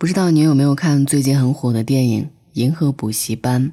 不知道你有没有看最近很火的电影《银河补习班》？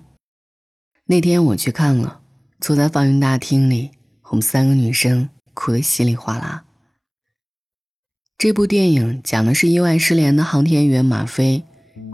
那天我去看了，坐在放映大厅里，我们三个女生哭得稀里哗啦。这部电影讲的是意外失联的航天员马飞，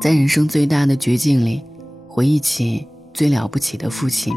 在人生最大的绝境里，回忆起最了不起的父亲。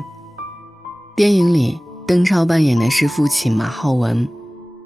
电影里，邓超扮演的是父亲马浩文，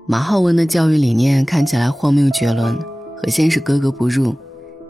马浩文的教育理念看起来荒谬绝伦，和现实格格不入。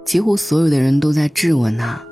几乎所有的人都在质问他：“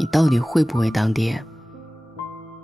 你到底会不会当爹？”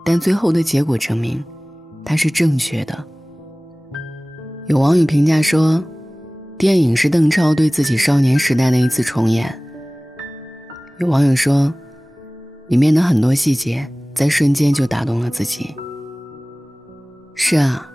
但最后的结果证明，他是正确的。有网友评价说：“电影是邓超对自己少年时代的一次重演。”有网友说：“里面的很多细节在瞬间就打动了自己。”是啊，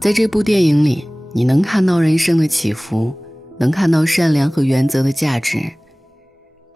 在这部电影里，你能看到人生的起伏，能看到善良和原则的价值。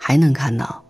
还能看到，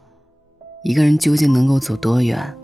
一个人究竟能够走多远？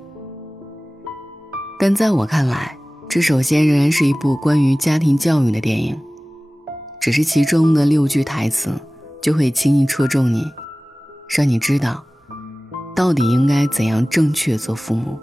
但在我看来，这首先仍然是一部关于家庭教育的电影。只是其中的六句台词，就会轻易戳中你，让你知道，到底应该怎样正确做父母。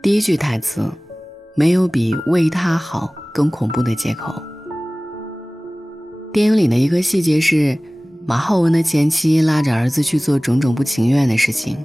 第一句台词：“没有比为他好更恐怖的借口。”电影里的一个细节是。马浩文的前妻拉着儿子去做种种不情愿的事情，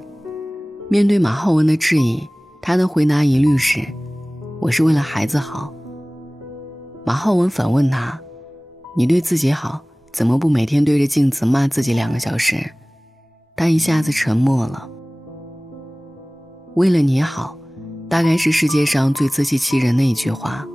面对马浩文的质疑，他的回答一律是：“我是为了孩子好。”马浩文反问他：“你对自己好，怎么不每天对着镜子骂自己两个小时？”他一下子沉默了。为了你好，大概是世界上最自欺欺人的一句话，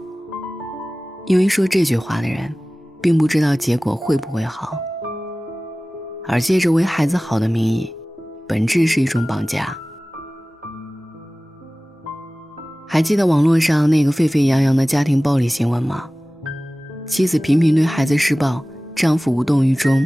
因为说这句话的人，并不知道结果会不会好。而借着为孩子好的名义，本质是一种绑架。还记得网络上那个沸沸扬扬的家庭暴力新闻吗？妻子频频对孩子施暴，丈夫无动于衷。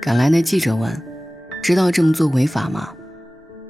赶来的记者问：“知道这么做违法吗？”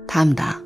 他们答：“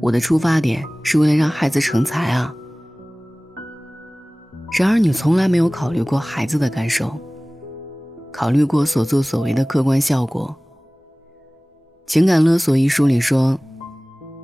我的出发点是为了让孩子成才啊。”然而，你从来没有考虑过孩子的感受。考虑过所作所为的客观效果。《情感勒索》一书里说，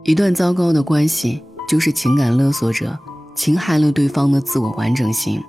一段糟糕的关系就是情感勒索者侵害了对方的自我完整性。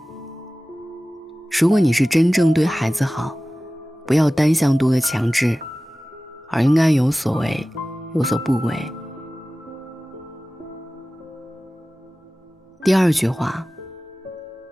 如果你是真正对孩子好，不要单向度的强制，而应该有所为，有所不为。第二句话，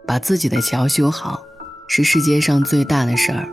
把自己的桥修好。是世界上最大的事儿。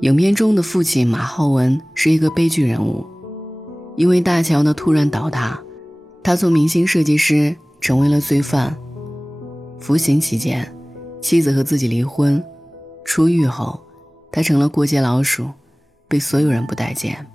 影片中的父亲马浩文是一个悲剧人物，因为大桥的突然倒塌，他从明星设计师成为了罪犯。服刑期间，妻子和自己离婚，出狱后，他成了过街老鼠，被所有人不待见。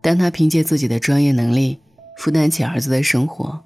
但他凭借自己的专业能力，负担起儿子的生活，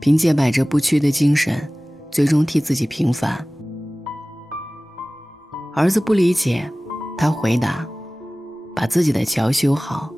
凭借百折不屈的精神。最终替自己平反。儿子不理解，他回答：“把自己的桥修好，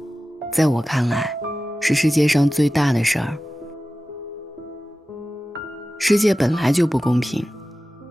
在我看来，是世界上最大的事儿。世界本来就不公平，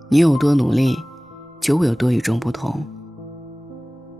你有多努力，就会有多与众不同。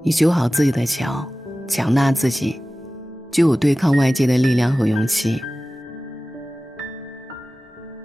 你修好自己的桥，强大自己，就有对抗外界的力量和勇气。”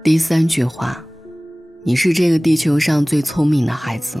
第三句话。你是这个地球上最聪明的孩子。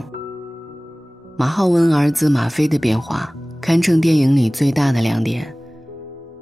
马浩文儿子马飞的变化堪称电影里最大的亮点。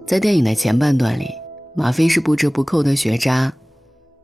在电影的前半段里，马飞是不折不扣的学渣，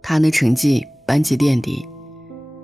他的成绩班级垫底，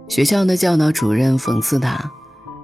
学校的教导主任讽刺他，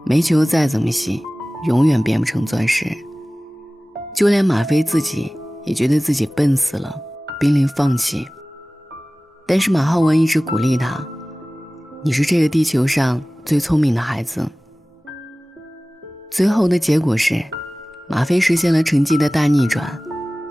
煤球再怎么洗，永远变不成钻石。就连马飞自己也觉得自己笨死了，濒临放弃。但是马浩文一直鼓励他。你是这个地球上最聪明的孩子。最后的结果是，马飞实现了成绩的大逆转，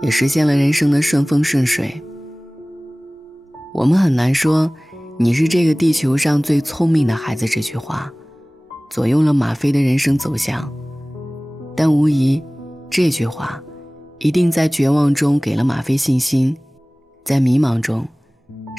也实现了人生的顺风顺水。我们很难说“你是这个地球上最聪明的孩子”这句话，左右了马飞的人生走向，但无疑，这句话一定在绝望中给了马飞信心，在迷茫中，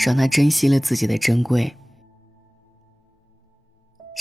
让他珍惜了自己的珍贵。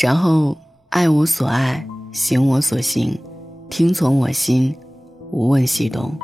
然后，爱我所爱，行我所行，听从我心，无问西东。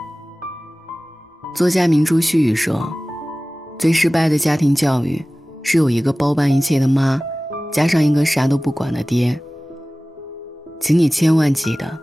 作家明珠絮语说：“最失败的家庭教育，是有一个包办一切的妈，加上一个啥都不管的爹。”请你千万记得，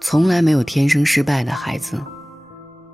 从来没有天生失败的孩子，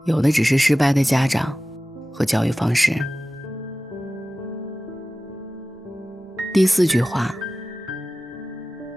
有的只是失败的家长和教育方式。第四句话：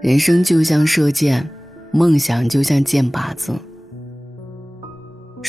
人生就像射箭，梦想就像箭靶子。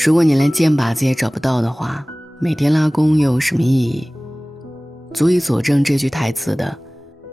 如果你连箭靶子也找不到的话，每天拉弓又有什么意义？足以佐证这句台词的，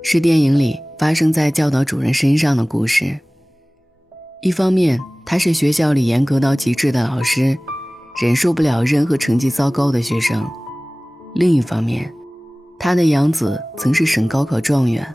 是电影里。发生在教导主任身上的故事。一方面，他是学校里严格到极致的老师，忍受不了任何成绩糟糕的学生；另一方面，他的养子曾是省高考状元，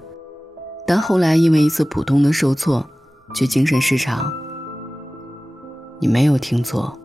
但后来因为一次普通的受挫，却精神失常。你没有听错，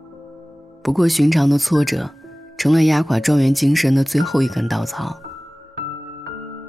不过寻常的挫折，成了压垮状元精神的最后一根稻草。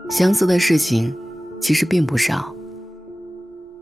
相似的事情。其实并不少。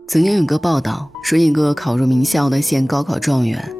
曾经有个报道说，一个考入名校的县高考状元，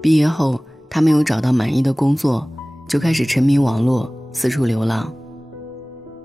毕业后他没有找到满意的工作，就开始沉迷网络，四处流浪。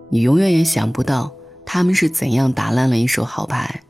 你永远也想不到他们是怎样打烂了一手好牌。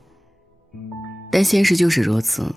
但现实就是如此，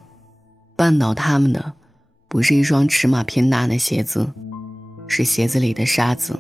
绊倒他们的，不是一双尺码偏大的鞋子，是鞋子里的沙子。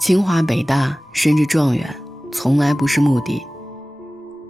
清华、北大，甚至状元，从来不是目的。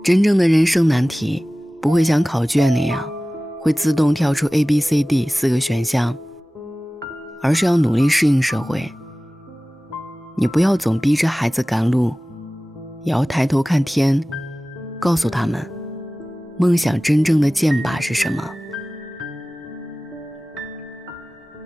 真正的人生难题，不会像考卷那样，会自动跳出 A、B、C、D 四个选项，而是要努力适应社会。你不要总逼着孩子赶路，也要抬头看天，告诉他们，梦想真正的箭靶是什么。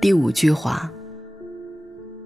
第五句话。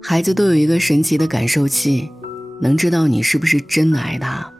孩子都有一个神奇的感受器，能知道你是不是真的爱他。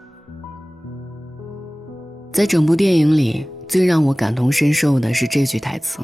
在整部电影里，最让我感同身受的是这句台词：“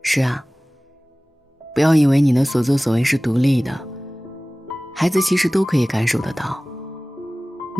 是啊，不要以为你的所作所为是独立的，孩子其实都可以感受得到。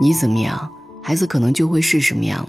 你怎么样，孩子可能就会是什么样。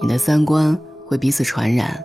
你的三观会彼此传染，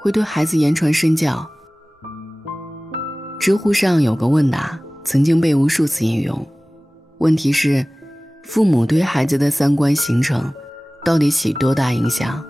会对孩子言传身教。”知乎上有个问答，曾经被无数次引用。问题是：父母对孩子的三观形成，到底起多大影响？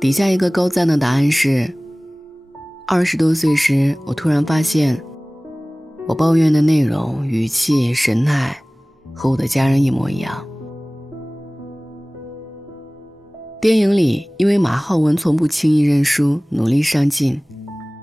底下一个高赞的答案是：二十多岁时，我突然发现，我抱怨的内容、语气、神态，和我的家人一模一样。电影里，因为马浩文从不轻易认输，努力上进，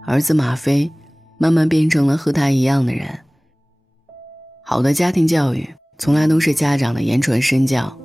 儿子马飞。慢慢变成了和他一样的人。好的家庭教育从来都是家长的言传身教，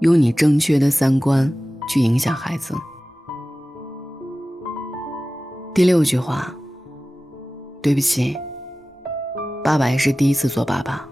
用你正确的三观去影响孩子。第六句话，对不起，爸爸也是第一次做爸爸。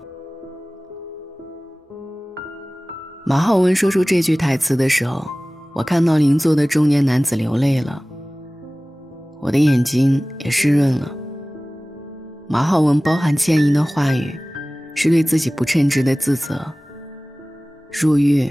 马浩文说出这句台词的时候，我看到邻座的中年男子流泪了，我的眼睛也湿润了。马浩文包含歉意的话语，是对自己不称职的自责。入狱，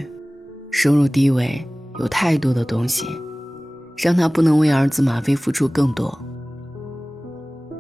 收入低微，有太多的东西，让他不能为儿子马飞付出更多。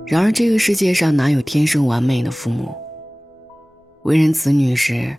然而，这个世界上哪有天生完美的父母？为人子女时，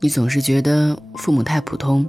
你总是觉得父母太普通，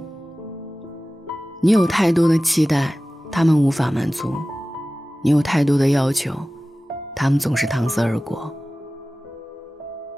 你有太多的期待，他们无法满足；你有太多的要求。他们总是搪塞而过，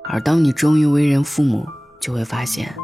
而当你终于为人父母，就会发现，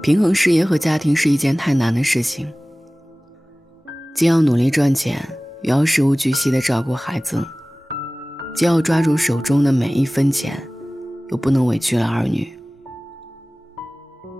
平衡事业和家庭是一件太难的事情。既要努力赚钱，又要事无巨细的照顾孩子；既要抓住手中的每一分钱，又不能委屈了儿女。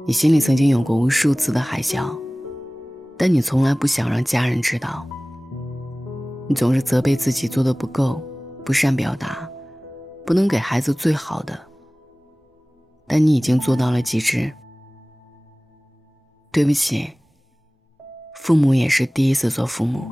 你心里曾经有过无数次的海啸，但你从来不想让家人知道。你总是责备自己做的不够。不善表达，不能给孩子最好的，但你已经做到了极致。对不起，父母也是第一次做父母，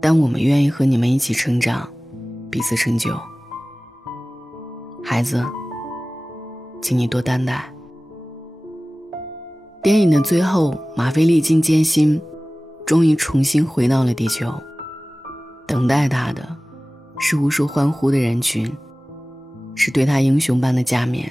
但我们愿意和你们一起成长，彼此成就。孩子，请你多担待。电影的最后，马飞历经艰辛，终于重新回到了地球。等待他的，是无数欢呼的人群，是对他英雄般的加冕。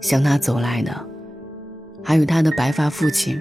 向他走来的，还有他的白发父亲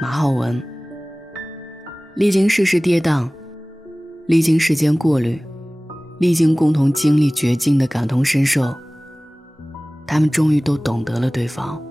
马浩文。历经世事跌宕，历经时间过滤，历经共同经历绝境的感同身受，他们终于都懂得了对方。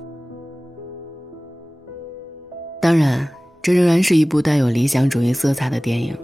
当然，这仍然是一部带有理想主义色彩的电影。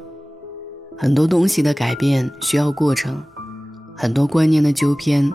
很多东西的改变需要过程，很多观念的纠偏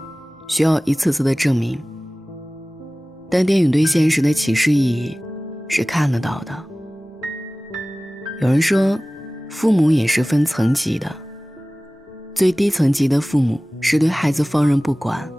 需要一次次的证明。但电影对现实的启示意义是看得到的。有人说，父母也是分层级的，最低层级的父母是对孩子放任不管，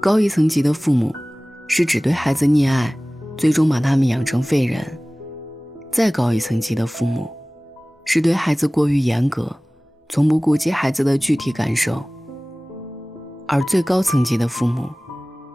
高一层级的父母是只对孩子溺爱。最终把他们养成废人，再高一层级的父母，是对孩子过于严格，从不顾及孩子的具体感受；而最高层级的父母，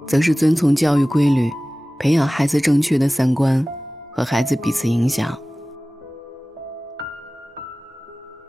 则是遵从教育规律，培养孩子正确的三观，和孩子彼此影响。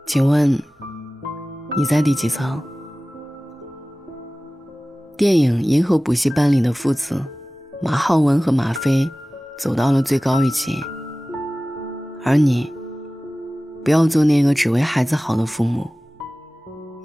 请问，你在第几层？电影《银河补习班》里的父子，马浩文和马飞。走到了最高一级，而你，不要做那个只为孩子好的父母，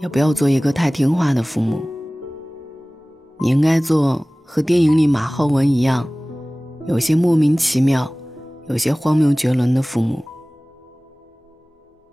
也不要做一个太听话的父母。你应该做和电影里马浩文一样，有些莫名其妙，有些荒谬绝伦的父母。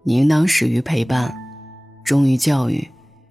你应当始于陪伴，忠于教育，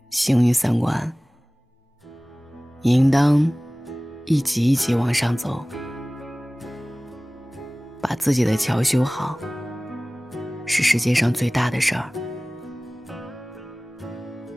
行于三观。你应当一级一级往上走。把自己的桥修好，是世界上最大的事儿。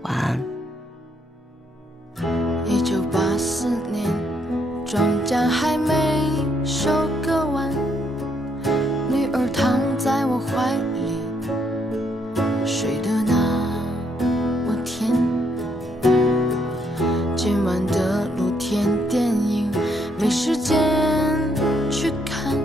晚安。一九八四年，庄稼还没收割完，女儿躺在我怀里，睡得时间去看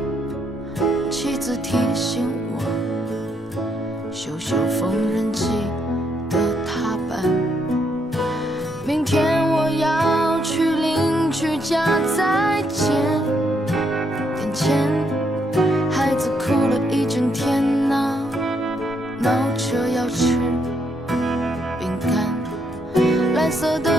妻子提醒我修修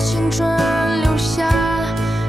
青春留下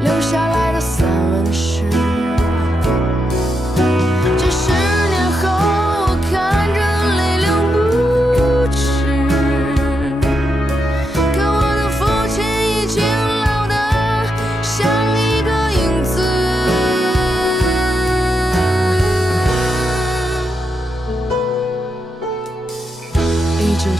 留下来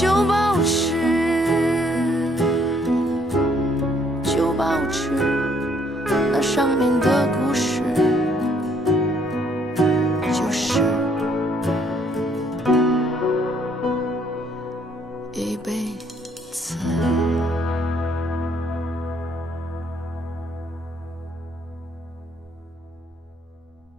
就保持，就保持那上面的。